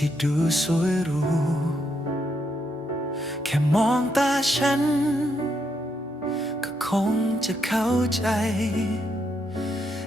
ที่ดูสวยหรูแค่มองตาฉัน ก็คงจะเข้าใจ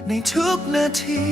ในทุกนาที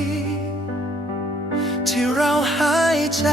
ที่เราหายใจ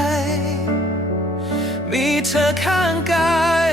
มีเธอข้างกาย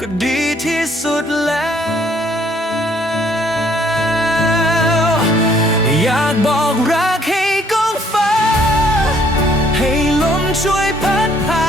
ก็ดีที่สุดแล้ว อยากบอกรัก ช่วยพัดพา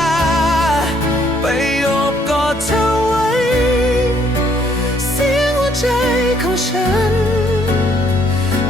ไปโอบกอดเธอไว้ เสียงหัวใจของฉัน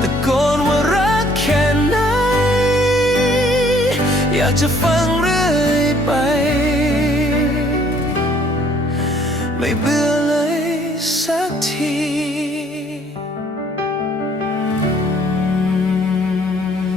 ตะโกนว่ารักแค่ไหน อยากจะฟังเรื่อยไป ไม่เบื่อเลยสักที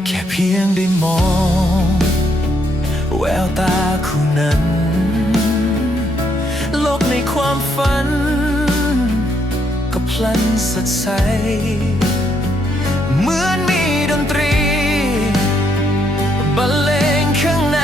แค่เพียงได้มอง ลันสดใส เหมือนมีดนตรีบรรเลงข้างใน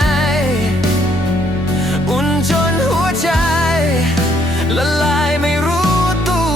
อุ่นจนหัวใจ ละลายไม่รู้ตัว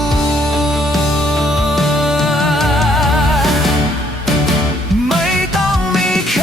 ไม่ต้องมีค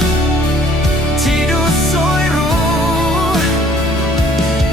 ำที่ดูสวยหรู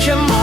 แค่มอง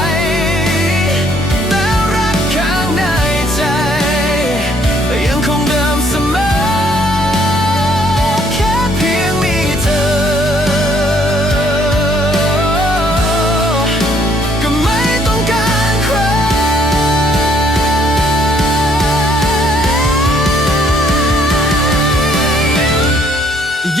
อ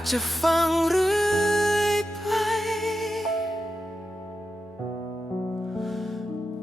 ากจะฟังเรื่อยไป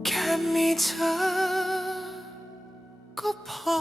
แค่มีเธอก็พอ